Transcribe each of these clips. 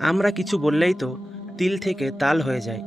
আমরা কিছু বললেই তো তিল থেকে তাল হয়ে যায়।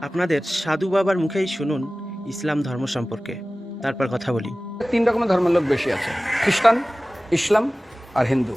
আপনাদের সাধু বাবার মুখেই শুনুন ইসলাম ধর্ম সম্পর্কে। তারপর কথা বলি। তিন রকমের ধর্মের লোক বেশি আছে। খ্রিস্টান, ইসলাম আর হিন্দু।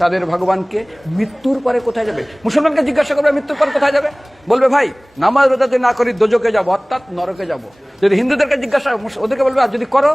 তাদের ভগবানকে মৃত্যুর পরে কোথায় যাবে? মুসলমানকে জিজ্ঞাসা করবে, মৃত্যুর পরে কোথায় যাবে? বলবে, ভাই, নামাজ রোজা যদি না করি দোজকে যাব, অর্থাৎ নরকে যাব। যদি হিন্দুদেরকে জিজ্ঞাসা ওদেরকে বলবে, আর যদি করো,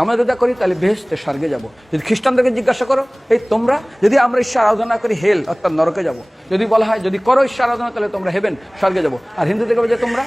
নামাজ রোজা করি, তাহলে বেহেস্তে স্বর্গে যাব। যদি খ্রিস্টানদেরকে জিজ্ঞাসা করো, এই তোমরা? যদি আমরা ঈশ্বর আরাধনা করি, হেল, অর্থাৎ নরকে যাব। যদি বলা হয়, যদি করো ঈশ্বর আরাধনা, তাহলে তোমরা হেবেন, স্বর্গে যাব। আর হিন্দুদেরকে বলে যে তোমরা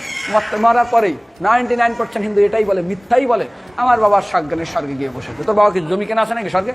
মারার পরেই নাইনটি নাইন পার্সেন্ট হিন্দু এটাই বলে, মিথ্যাই বলে, আমার বাবার সাজ্ঞানের স্বর্গে গিয়ে বসে তোর বাবা কি জমি কেনা আছে নাকি স্বর্গে?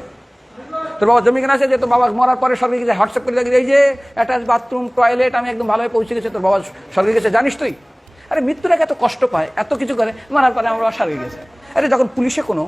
তোর বাবা জমি কেনা আছে যে তোর বাবা মরার পরে স্বর্গে গেছে হোয়াটসঅ্যাপ করে দেখি এই যে অ্যাটাচ বাথরুম, টয়লেট, আমি একদম ভালোভাবে পৌঁছে গেছে, তোর বাবা স্বর্গে গেছে জানিস তুই? আরে, মৃত্যুর এত কষ্ট পায়, এত কিছু করে, মারার পরে আমার বাবা স্বর্গে গেছে। আরে, যখন পুলিশে কোনো,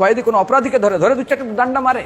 কয়েদি কোনো অপরাধীকে ধরে ধরে দু চারটে ডান্ডা মারে,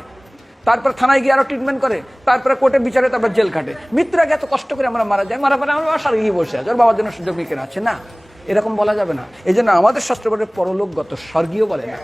তারপর থানায় গিয়ে আরও ট্রিটমেন্ট করে, তারপরে কোর্টে বিচারে, তারপর জেল কাটে মৃত্যুর এত কষ্ট করে আমরা মারা যায় মারা পরে আমার বাবা স্বর্গে গিয়ে বসে আছে। ওর বাবার জন্য জমি কেনা আছে না? এরকম বলা যাবে না। এই জন্য আমাদের শাস্ত্র বলে, পরলোকগত স্বর্গীয় বলে না।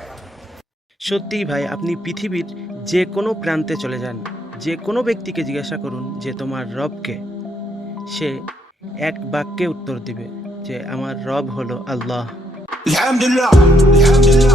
সত্যিই ভাই, আপনি পৃথিবীর যে কোনো প্রান্তে চলে যান। যে কোনো ব্যক্তিকে জিজ্ঞাসা করুন যে, তোমার রবকে? সে এক বাক্যে উত্তর দিবে যে, আমার রব হলো আল্লাহ। আলহামদুলিল্লাহ আলহামদুলিল্লাহ।